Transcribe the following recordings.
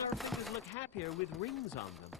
and our fingers look happier with rings on them.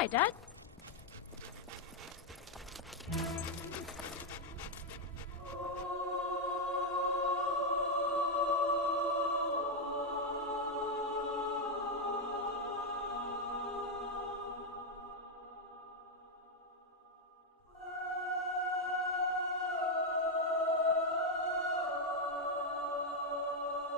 Hi, Dad.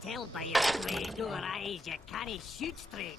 Tell by your straight door eyes you can't shoot straight.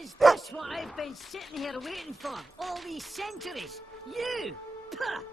Is this what I've been sitting here waiting for all these centuries? You! Puh!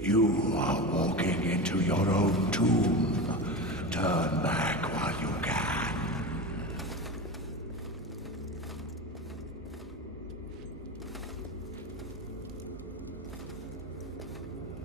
You are walking into your own tomb. Turn back while you can.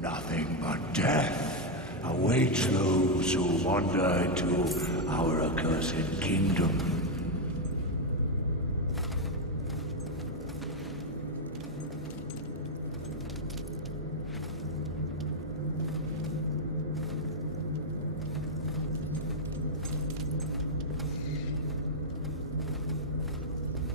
Nothing but death awaits those who wander into our accursed kingdom.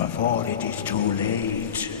Before it is too late.